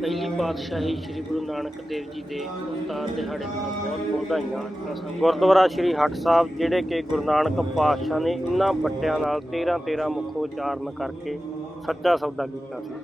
ਪਹਿਲੀ ਪਾਤਸ਼ਾਹੀ ਸ੍ਰੀ ਗੁਰੂ ਨਾਨਕ ਦੇਵ ਜੀ ਦੇ ਅਵਤਾਰ ਦਿਹਾੜੇ ਦੀਆਂ ਬਹੁਤ ਵਧਾਈਆਂ ਗੁਰਦੁਆਰਾ ਸ੍ਰੀ ਹੱਟ ਸਾਹਿਬ, ਜਿਹੜੇ ਕਿ ਗੁਰੂ ਨਾਨਕ ਪਾਤਸ਼ਾਹ ਨੇ ਇਹਨਾਂ ਬੱਟਿਆਂ ਨਾਲ 13 13 ਮੁੱਖੋ ਉਚਾਰਨ ਕਰਕੇ ਸੱਚਾ ਸੌਦਾ ਕੀਤਾ ਸੀ।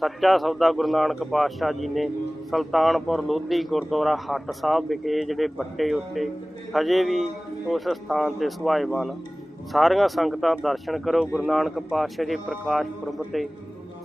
ਸੱਚਾ ਸੌਦਾ ਗੁਰੂ ਨਾਨਕ ਪਾਤਸ਼ਾਹ ਜੀ ਨੇ ਸੁਲਤਾਨਪੁਰ ਲੋਧੀ ਗੁਰਦੁਆਰਾ ਹੱਟ ਸਾਹਿਬ ਵਿਖੇ, ਜਿਹੜੇ ਬੱਟੇ ਉੱਤੇ ਹਜੇ ਵੀ ਉਸ ਸਥਾਨ ਤੇ ਸੁਭਾਏਵਾਨ ਸਾਰੀਆਂ ਸੰਗਤਾਂ ਦਰਸ਼ਨ ਕਰੋ। ਗੁਰੂ ਨਾਨਕ ਪਾਤਸ਼ਾਹ ਦੇ ਪ੍ਰਕਾਸ਼ ਪੁਰਬ ਤੇ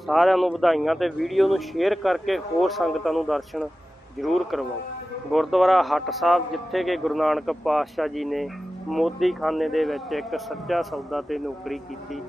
ਸਾਰਿਆਂ ਨੂੰ ਵਧਾਈਆਂ ਤੇ ਵੀਡੀਓ ਨੂੰ ਸ਼ੇਅਰ ਕਰਕੇ ਹੋਰ ਸੰਗਤਾਂ ਨੂੰ ਦਰਸ਼ਨ ਜ਼ਰੂਰ ਕਰਵਾਓ। ਗੁਰਦੁਆਰਾ ਹੱਟ ਸਾਹਿਬ, ਜਿੱਥੇ ਕਿ ਗੁਰੂ ਨਾਨਕ ਪਾਤਸ਼ਾਹ ਜੀ ਨੇ ਮੋਦੀਖਾਨੇ ਦੇ ਵਿੱਚ ਇੱਕ ਸੱਚਾ ਸੌਦਾ ਤੇ ਨੌਕਰੀ ਕੀਤੀ।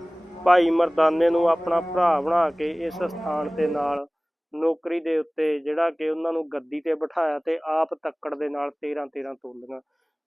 ਭਾਈ ਮਰਦਾਨੇ ਨੂੰ ਆਪਣਾ ਭਰਾ ਬਣਾ ਕੇ ਇਸ ਸਥਾਨ ਤੇ ਨਾਲ ਨੌਕਰੀ ਦੇ ਉੱਤੇ ਜਿਹੜਾ ਕਿ ਉਹਨਾਂ ਨੂੰ ਗੱਦੀ ਤੇ ਬਿਠਾਇਆ ਤੇ ਆਪ ਤੱਕੜ ਦੇ ਨਾਲ 13 13 ਤੋਲੀਆਂ।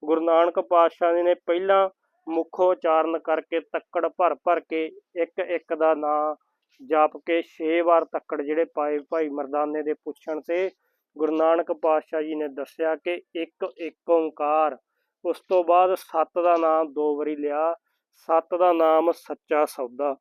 ਗੁਰੂ ਨਾਨਕ ਪਾਤਸ਼ਾਹ ਜੀ ਨੇ ਪਹਿਲਾਂ ਮੁੱਖੋਚਾਰਨ ਕਰਕੇ ਤੱਕੜ ਭਰ ਭਰ ਕੇ ਇੱਕ ਇੱਕ ਦਾ ਨਾਂ ਜਪ ਕੇ 6 ਵਾਰ ਤੱਕੜ ਜਿਹੜੇ ਪਾਏ ਭਾਈ ਮਰਦਾਨੇ ਦੇ ਪੁੱਛਣ ਤੇ ਗੁਰੂ ਨਾਨਕ ਪਾਤਸ਼ਾਹ ਜੀ ਨੇ ਦੱਸਿਆ ਕਿ ਇੱਕ ਇੱਕ ਓੰਕਾਰ। ਉਸ ਤੋਂ ਬਾਅਦ ਸੱਤ ਦਾ ਨਾਮ ਦੋ ਵਾਰੀ ਲਿਆ। ਸੱਤ ਦਾ ਨਾਮ ਸੱਚਾ ਸੌਦਾ।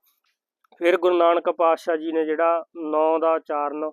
ਫਿਰ ਗੁਰੂ ਨਾਨਕ ਪਾਤਸ਼ਾਹ ਜੀ ਨੇ ਜਿਹੜਾ ਨੌ ਦਾ ਚਾਰਨ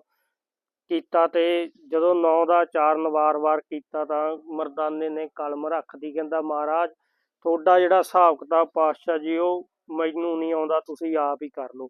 ਕੀਤਾ ਤੇ ਜਦੋਂ ਨੌ ਦਾ ਚਾਰਨ ਵਾਰ-ਵਾਰ ਕੀਤਾ ਤਾਂ ਮਰਦਾਨੇ ਨੇ ਕਲਮ ਰੱਖਦੀ ਕਹਿੰਦਾ, ਮਹਾਰਾਜ, ਤੁਹਾਡਾ ਜਿਹੜਾ ਹਿਸਾਬ ਕਿਤਾਬ ਪਾਤਸ਼ਾਹ ਜੀ, ਉਹ ਮੈਨੂੰ ਨਹੀਂ ਆਉਂਦਾ, ਤੁਸੀਂ ਆਪ ਹੀ ਕਰ ਲਓ।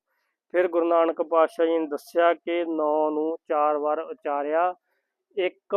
ਫਿਰ ਗੁਰੂ ਨਾਨਕ ਪਾਤਸ਼ਾਹ ਜੀ ਨੇ ਦੱਸਿਆ ਕਿ ਨੌ ਨੂੰ ਚਾਰ ਵਾਰ ਉਚਾਰਿਆ। ਇੱਕ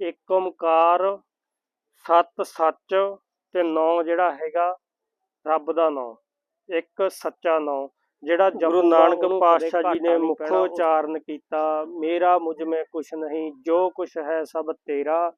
ਇੱਕ ਓੰਕਾਰ ਸੱਤ ਸੱਚ ਤੇ ਨੌ ਜਿਹੜਾ ਹੈਗਾ ਰੱਬ ਦਾ ਨਾਮ ਇੱਕ ਸੱਚਾ ਨਾਮ ਜਿਹੜਾ ਗੁਰੂ ਨਾਨਕ ਪਾਤਸ਼ਾਹ ਜੀ ਨੇ ਮੁੱਖੋ ਉਚਾਰਨ ਕੀਤਾ ਮੇਰਾ ਮੁਝ ਮੈਂ ਕੁਛ ਨਹੀਂ ਜੋ ਕੁਛ ਹੈ ਸਭ ਤੇਰਾ।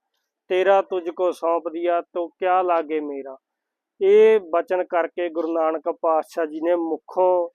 ਤੇਰਾ ਤੁਝ ਕੋ ਸੌਂਪ ਦਿਆ ਤੋ ਕਿਆ ਲਾਗੇ ਮੇਰਾ? ਇਹ ਬਚਨ ਕਰਕੇ ਗੁਰੂ ਨਾਨਕ ਪਾਤਸ਼ਾਹ ਜੀ ਨੇ ਮੁੱਖੋਂ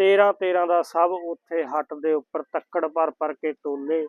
13 13 ਦਾ ਸਭ ਉੱਥੇ ਹੱਟ ਦੇ ਉੱਪਰ ਤੱਕੜ ਭਰ ਭਰ ਕੇ ਟੋਲੇ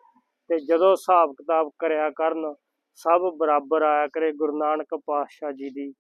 ਤੇ ਜਦੋਂ ਹਿਸਾਬ ਕਿਤਾਬ ਕਰਿਆ ਕਰਨ ਸਭ ਬਰਾਬਰ ਆਇਆ ਕਰੇ ਗੁਰੂ ਨਾਨਕ ਪਾਤਸ਼ਾਹ ਜੀ ਦੀ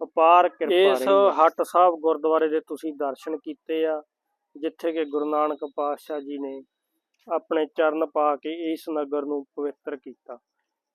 ਅਪਾਰ ਕਿਰਪਾ ਇਸ ਹੱਟ ਸਾਹਿਬ ਗੁਰਦੁਆਰੇ ਦੇ ਤੁਸੀਂ ਦਰਸ਼ਨ ਕੀਤੇ ਆ ਜਿੱਥੇ ਕਿ ਗੁਰੂ ਨਾਨਕ ਪਾਤਸ਼ਾਹ ਜੀ ਨੇ ਆਪਣੇ ਚਰਨ ਪਾ ਕੇ ਇਸ ਨਗਰ ਨੂੰ ਪਵਿੱਤਰ ਕੀਤਾ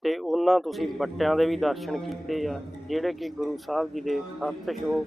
ਤੇ ਉਹਨਾਂ ਤੁਸੀਂ ਬੱਟਿਆਂ ਦੇ ਵੀ ਦਰਸ਼ਨ ਕੀਤੇ ਆ ਜਿਹੜੇ ਕਿ ਗੁਰੂ ਸਾਹਿਬ ਜੀ ਦੇ ਹੱਥ ਛੋ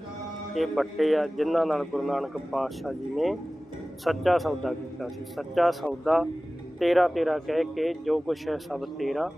ਇਹ ਪੱਟੇ ਆ, ਜਿਨ੍ਹਾਂ ਨਾਲ ਗੁਰੂ ਨਾਨਕ ਪਾਤਸ਼ਾਹ ਜੀ ਨੇ ਸੱਚਾ ਸੌਦਾ ਕੀਤਾ ਸੀ। ਸੱਚਾ ਸੌਦਾ ਤੇਰਾ ਤੇਰਾ ਕਹਿ ਕੇ ਜੋ ਕੁਛ ਹੈ ਸਭ ਤੇਰਾ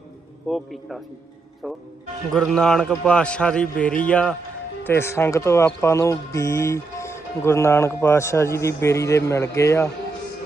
ਉਹ ਕੀਤਾ ਸੀ। ਸੋ ਗੁਰੂ ਨਾਨਕ ਪਾਤਸ਼ਾਹ ਦੀ ਬੇਰੀ ਆ ਤੇ ਸੰਗਤੋਂ ਆਪਾਂ ਨੂੰ ਵੀ ਗੁਰੂ ਨਾਨਕ ਪਾਤਸ਼ਾਹ ਜੀ ਦੀ ਬੇਰੀ ਦੇ ਮਿਲ ਗਏ ਆ।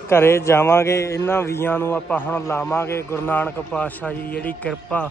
ਘਰੇ ਜਾਵਾਂਗੇ, ਇਹਨਾਂ ਵੀਆਂ ਨੂੰ ਆਪਾਂ ਹੁਣ ਲਾਵਾਂਗੇ। ਗੁਰੂ ਨਾਨਕ ਪਾਤਸ਼ਾਹ ਜੀ ਦੀ ਜਿਹੜੀ ਕਿਰਪਾ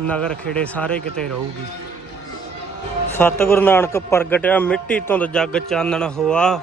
ਨਗਰ ਖੇੜੇ ਸਾਰੇ ਕਿਤੇ ਰਹੂਗੀ। ਸਤਿਗੁਰੂ ਨਾਨਕ ਪ੍ਰਗਟਿਆ ਮਿੱਟੀ ਧੁੰਦ ਜੱਗ ਚਾਨਣ ਹੋਆ।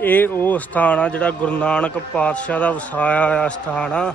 ਇਹ ਉਹ ਸਥਾਨ ਆ ਜਿਹੜਾ ਗੁਰੂ ਨਾਨਕ ਪਾਤਸ਼ਾਹ ਦਾ ਵਸਾਇਆ ਹੋਇਆ ਸਥਾਨ ਆ।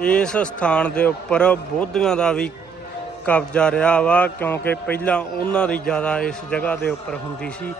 ਇਸ ਸਥਾਨ ਦੇ ਉੱਪਰ ਬੋਧੀਆਂ ਦਾ ਵੀ ਕਬਜ਼ਾ ਰਿਹਾ ਵਾ, ਕਿਉਂਕਿ ਪਹਿਲਾਂ ਉਹਨਾਂ ਦੀ ਜ਼ਿਆਦਾ ਇਸ ਜਗ੍ਹਾ ਦੇ ਉੱਪਰ ਹੁੰਦੀ ਸੀ।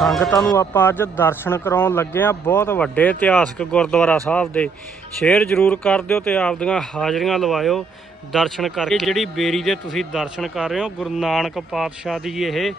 ਸੰਗਤਾਂ ਨੂੰ ਆਪਾਂ ਅੱਜ ਦਰਸ਼ਨ ਕਰਾਉਣ ਲੱਗੇ ਆ ਬਹੁਤ ਵੱਡੇ ਇਤਿਹਾਸਕ ਗੁਰਦੁਆਰਾ ਸਾਹਿਬ ਦੇ। ਸ਼ੇਅਰ ਜ਼ਰੂਰ ਕਰ ਦਿਓ ਤੇ ਆਪਦੀਆਂ ਹਾਜ਼ਰੀਆਂ ਲਵਾਇਓ। ਦਰਸ਼ਨ ਕਰਕੇ ਜਿਹੜੀ ਬੇਰੀ ਦੇ ਤੁਸੀਂ ਦਰਸ਼ਨ ਕਰ ਰਹੇ ਹੋ, ਗੁਰੂ ਨਾਨਕ ਪਾਤਸ਼ਾਹ ਦੀ ਇਹ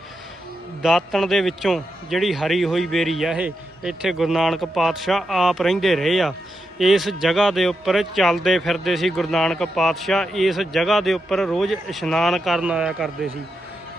ਦਾਤਣ ਦੇ ਵਿੱਚੋਂ ਜਿਹੜੀ ਹਰੀ ਹੋਈ ਬੇਰੀ ਆ ਇਹ, ਇੱਥੇ ਗੁਰੂ ਨਾਨਕ ਪਾਤਸ਼ਾਹ ਆਪ ਰਹਿੰਦੇ ਰਹੇ ਆ। ਇਸ ਜਗ੍ਹਾ ਦੇ ਉੱਪਰ ਚੱਲਦੇ ਫਿਰਦੇ ਸੀ ਗੁਰੂ ਨਾਨਕ ਪਾਤਸ਼ਾਹ। ਇਸ ਜਗ੍ਹਾ ਦੇ ਉੱਪਰ ਰੋਜ਼ ਇਸ਼ਨਾਨ ਕਰਨ ਆਇਆ ਕਰਦੇ ਸੀ।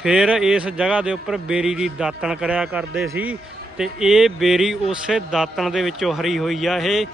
ਫਿਰ ਇਸ ਜਗ੍ਹਾ ਦੇ ਉੱਪਰ ਬੇਰੀ ਦੀ ਦਾਤਣ ਕਰਿਆ ਕਰਦੇ ਸੀ ਤੇ ਇਹ ਬੇਰੀ ਉਸੇ ਦਾਤਣ ਦੇ ਵਿੱਚੋਂ ਹਰੀ ਹੋਈ ਆ। ਇਹ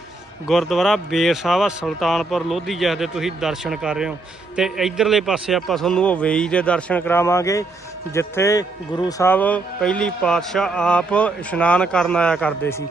ਗੁਰਦੁਆਰਾ ਬੇਰ ਸਾਹਿਬ ਆ, ਸੁਲਤਾਨਪੁਰ ਲੋਧੀ ਜਿਸ ਦੇ ਤੁਸੀਂ ਦਰਸ਼ਨ ਕਰ ਰਹੇ ਹੋ। ਤੇ ਇਧਰਲੇ ਪਾਸੇ ਆਪਾਂ ਤੁਹਾਨੂੰ ਉਹ ਵੇਈ ਦੇ ਦਰਸ਼ਨ ਕਰਾਵਾਂਗੇ, ਜਿੱਥੇ ਗੁਰੂ ਸਾਹਿਬ ਪਹਿਲੀ ਪਾਤਸ਼ਾਹ ਆਪ ਇਸ਼ਨਾਨ ਕਰਨ ਆਇਆ ਕਰਦੇ ਸੀ।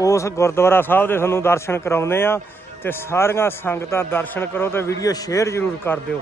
ਉਸ ਗੁਰਦੁਆਰਾ ਸਾਹਿਬ ਦੇ ਤੁਹਾਨੂੰ ਦਰਸ਼ਨ ਕਰਾਉਂਦੇ ਆ ਤੇ ਸਾਰੀਆਂ ਸੰਗਤਾਂ ਦਰਸ਼ਨ ਕਰੋ ਤੇ ਵੀਡੀਓ ਸ਼ੇਅਰ ਜ਼ਰੂਰ ਕਰ ਦਿਓ।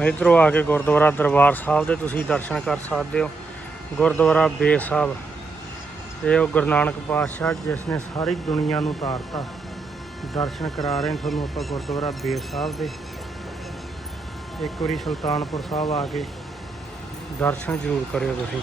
ਇਧਰੋਂ ਆ ਕੇ ਗੁਰਦੁਆਰਾ ਦਰਬਾਰ ਸਾਹਿਬ ਦੇ ਤੁਸੀਂ ਦਰਸ਼ਨ ਕਰ ਸਕਦੇ ਹੋ। ਗੁਰਦੁਆਰਾ ਬੇਰ ਸਾਹਿਬ। ਇਹ ਉਹ ਗੁਰੂ ਨਾਨਕ ਪਾਤਸ਼ਾਹ ਜਿਸ ਨੇ ਸਾਰੀ ਦੁਨੀਆ ਨੂੰ ਤਾਰਤਾ ਦਰਸ਼ਨ ਕਰਾ ਰਹੇ ਹਾਂ ਤੁਹਾਨੂੰ ਆਪਾਂ ਗੁਰਦੁਆਰਾ ਬੇਰ ਸਾਹਿਬ ਦੇ। ਇੱਕ ਵਾਰੀ ਸੁਲਤਾਨਪੁਰ ਸਾਹਿਬ ਆ ਕੇ ਦਰਸ਼ਨ ਜ਼ਰੂਰ ਕਰਿਓ ਤੁਸੀਂ।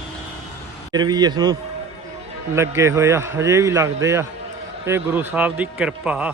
ਫਿਰ ਵੀ ਇਸ ਨੂੰ ਲੱਗੇ ਹੋਏ ਆ, ਹਜੇ ਵੀ ਲੱਗਦੇ ਆ। ਇਹ ਗੁਰੂ ਸਾਹਿਬ ਦੀ ਕਿਰਪਾ।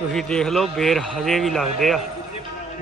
ਤੁਸੀਂ ਦੇਖ ਲਓ, ਬੇਰ ਹਜੇ ਵੀ ਲੱਗਦੇ ਆ।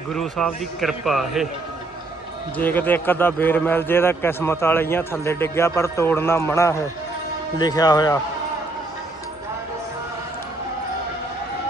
ਗੁਰੂ ਸਾਹਿਬ ਦੀ ਕਿਰਪਾ ਇਹ ਜੇ ਕਿਤੇ ਇੱਕ ਅੱਧਾ ਬੇਰ ਮਿਲ ਜੇ ਤਾਂ ਕਿਸਮਤ ਵਾਲੀਆਂ ਥੱਲੇ ਡਿੱਗਿਆ, ਪਰ ਤੋੜਨਾ ਮਨਾ ਹੈ, ਲਿਖਿਆ ਹੋਇਆ।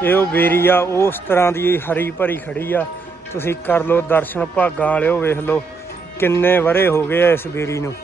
ਇਹ ਉਹ ਬੇਰੀ ਆ ਉਸ ਤਰ੍ਹਾਂ ਦੀ ਹਰੀ ਭਰੀ ਖੜੀ ਆ। ਤੁਸੀਂ ਕਰ ਲਓ ਦਰਸ਼ਨ, ਭਾਗਾਂ ਵਾਲਿਓ ਵੇਖ ਲਓ, ਕਿੰਨੇ ਵਰੇ ਹੋ ਗਏ ਆ ਇਸ ਬੇਰੀ ਨੂੰ।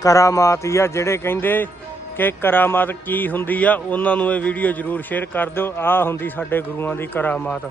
ਕਰਾਮਾਤ ਹੀ ਆ, ਜਿਹੜੇ ਕਹਿੰਦੇ ਕਿ ਕਰਾਮਾਤ ਕੀ ਹੁੰਦੀ ਆ, ਉਹਨਾਂ ਨੂੰ ਇਹ ਵੀਡੀਓ ਜਰੂਰ ਸ਼ੇਅਰ ਕਰ ਦਿਓ। ਆ ਹੁੰਦੀ ਸਾਡੇ ਗੁਰੂਆਂ ਦੀ ਕਰਾਮਾਤ।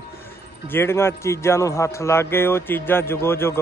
ਜਿਹੜੀਆਂ ਚੀਜ਼ਾਂ ਨੂੰ ਹੱਥ ਲੱਗ ਗਏ ਉਹ ਚੀਜ਼ਾਂ ਜੁਗੋ ਜੁਗ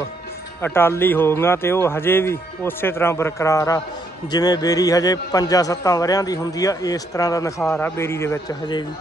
ਅਟਾਲੀ ਹੋ ਗਈਆਂ ਤੇ ਉਹ ਹਜੇ ਵੀ ਉਸੇ ਤਰ੍ਹਾਂ ਬਰਕਰਾਰ ਆ। ਜਿਵੇਂ ਬੇਰੀ ਹਜੇ 5-7 ਵਰਿਆਂ ਦੀ ਹੁੰਦੀ ਆ, ਇਸ ਤਰ੍ਹਾਂ ਦਾ ਨਿਖਾਰ ਆ ਬੇਰੀ ਦੇ ਵਿੱਚ ਹਜੇ ਵੀ।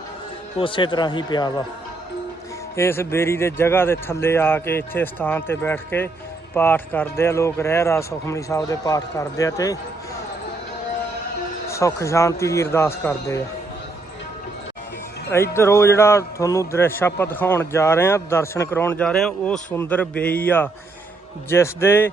ਉਸੇ ਤਰ੍ਹਾਂ ਹੀ ਪਿਆ ਵਾ। ਇਸ ਬੇਰੀ ਦੇ ਜਗ੍ਹਾ ਦੇ ਥੱਲੇ ਆ ਕੇ ਇੱਥੇ ਸਥਾਨ ਤੇ ਬੈਠ ਕੇ ਪਾਠ ਕਰਦੇ ਆ। ਲੋਕ ਰਹਿ ਰਾ ਸੁਖਮਨੀ ਸਾਹਿਬ ਦੇ ਪਾਠ ਕਰਦੇ ਆ ਤੇ ਸੁੱਖ, ਸ਼ਾਂਤੀ ਦੀ ਅਰਦਾਸ ਕਰਦੇ ਆ। ਇੱਧਰ ਉਹ ਜਿਹੜਾ ਤੁਹਾਨੂੰ ਦ੍ਰਿਸ਼ ਆਪਾਂ ਦਿਖਾਉਣ ਜਾ ਰਹੇ ਆ ਦਰਸ਼ਨ ਕਰਾਉਣ ਜਾ ਰਹੇ ਆ ਉਹ ਸੁੰਦਰ ਬੇਈ ਆ, ਜਿਸ ਦੇ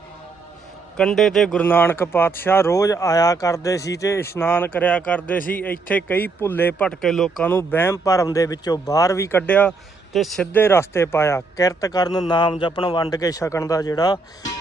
ਕੰਡੇ ਤੇ ਗੁਰੂ ਨਾਨਕ ਪਾਤਸ਼ਾਹ ਰੋਜ਼ ਆਇਆ ਕਰਦੇ ਸੀ ਤੇ ਇਸ਼ਨਾਨ ਕਰਿਆ ਕਰਦੇ ਸੀ। ਇੱਥੇ ਕਈ ਭੁੱਲੇ ਭਟਕੇ ਲੋਕਾਂ ਨੂੰ ਵਹਿਮ ਭਰਮ ਦੇ ਵਿੱਚੋਂ ਬਾਹਰ ਵੀ ਕੱਢਿਆ ਤੇ ਸਿੱਧੇ ਰਸਤੇ ਪਾਇਆ। ਕਿਰਤ ਕਰਨ, ਨਾਮ ਜਪਣ, ਵੰਡ ਕੇ ਛਕਣ ਦਾ ਜਿਹੜਾ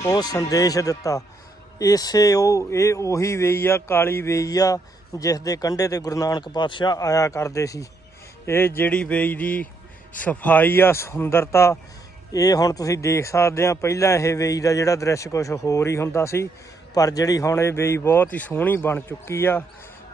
ਉਹ ਸੰਦੇਸ਼ ਦਿੱਤਾ। ਇਸੇ ਉਹ, ਇਹ ਉਹੀ ਵੇਈ ਆ, ਕਾਲੀ ਵੇਈ ਆ, ਜਿਸ ਦੇ ਕੰਢੇ ਤੇ ਗੁਰੂ ਨਾਨਕ ਪਾਤਸ਼ਾਹ ਆਇਆ ਕਰਦੇ ਸੀ। ਇਹ ਜਿਹੜੀ ਵੇਈ ਦੀ ਸਫ਼ਾਈ ਆ, ਸੁੰਦਰਤਾ, ਇਹ ਹੁਣ ਤੁਸੀਂ ਦੇਖ ਸਕਦੇ ਆ, ਪਹਿਲਾਂ ਇਹ ਵੇਈ ਦਾ ਜਿਹੜਾ ਦ੍ਰਿਸ਼ ਕੁਝ ਹੋਰ ਹੀ ਹੁੰਦਾ ਸੀ, ਪਰ ਜਿਹੜੀ ਹੁਣ ਇਹ ਵੇਈ ਬਹੁਤ ਹੀ ਸੋਹਣੀ ਬਣ ਚੁੱਕੀ ਆ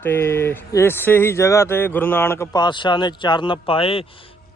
ਤੇ ਇਸੇ ਹੀ ਜਗ੍ਹਾ ਤੇ ਗੁਰੂ ਨਾਨਕ ਪਾਤਸ਼ਾਹ ਨੇ ਚਰਨ ਪਾਏ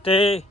ਤੇ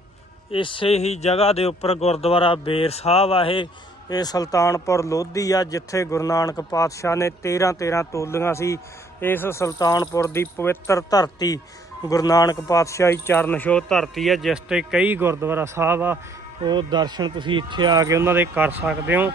ਇਸੇ ਹੀ ਜਗ੍ਹਾ ਦੇ ਉੱਪਰ ਗੁਰਦੁਆਰਾ ਬੇਰ ਸਾਹਿਬ ਆ ਇਹ। ਇਹ ਸੁਲਤਾਨਪੁਰ ਲੋਧੀ ਆ, ਜਿੱਥੇ ਗੁਰੂ ਨਾਨਕ ਪਾਤਸ਼ਾਹ ਨੇ 13 13 ਤੋਲੀਆਂ ਸੀ। ਇਸ ਸੁਲਤਾਨਪੁਰ ਦੀ ਪਵਿੱਤਰ ਧਰਤੀ ਗੁਰੂ ਨਾਨਕ ਪਾਤਸ਼ਾਹੀ ਚਰਨ ਛੋਹ ਧਰਤੀ ਆ, ਜਿਸ ਤੇ ਕਈ ਗੁਰਦੁਆਰਾ ਸਾਹਿਬ ਆ। ਉਹ ਦਰਸ਼ਨ ਤੁਸੀਂ ਇੱਥੇ ਆ ਕੇ ਉਹਨਾਂ ਦੇ ਕਰ ਸਕਦੇ ਹੋ।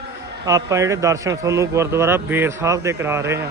ਆਪਾਂ ਜਿਹੜੇ ਦਰਸ਼ਨ ਤੁਹਾਨੂੰ ਗੁਰਦੁਆਰਾ ਬੇਰ ਸਾਹਿਬ ਦੇ ਕਰਾ ਰਹੇ ਆ।